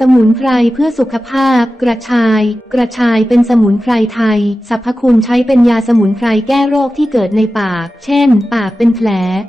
สมุนไพรเพื่อสุขภาพ กระชาย กระชายเป็นสมุนไพรไทยสรรพคุณใช้เป็นยาสมุนไพรแก้โรคที่เกิดในปาก เช่น ปากเป็นแผล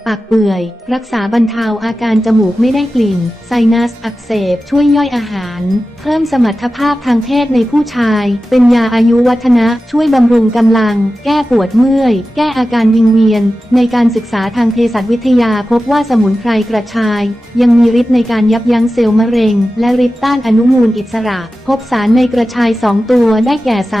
ปากเปื่อย รักษาบรรเทาอาการจมูกไม่ได้กลิ่น ไซนัสอักเสบ ช่วยย่อยอาหาร เพิ่มสมรรถภาพทางเพศในผู้ชาย เป็นยาอายุวัฒนะ ช่วยบำรุงกำลัง แก้ปวดเมื่อย แก้อาการวิงเวียน ในการศึกษาทางเภสัชวิทยาพบว่าสมุนไพรกระชาย ยังมีฤทธิ์ในการยับยั้งเซลล์มะเร็ง และฤทธิ์ต้านอนุมูลอิสระ พบสารในกระชาย 2 ตัวได้แก่สา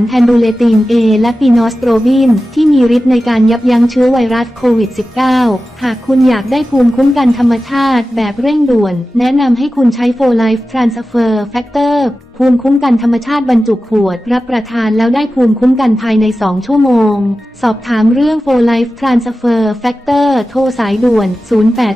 รแพนดูเลติน A และปีนอสโตรบิน ที่มีฤทธิ์ในการยับยั้งเชื้อไวรัสโควิด -19 หากคุณอยากได้ภูมิคุ้มกันธรรมชาติแบบเร่งด่วน แนะนำให้คุณใช้ For Life Transfer Factor ภูมิคุ้มกันธรรมชาติบรรจุขวด รับประทานแล้วได้ภูมิคุ้มกันภายใน 2 ชั่วโมง สอบถามเรื่อง For Life Transfer Factor โทรสายด่วน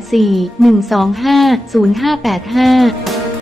084 125 0585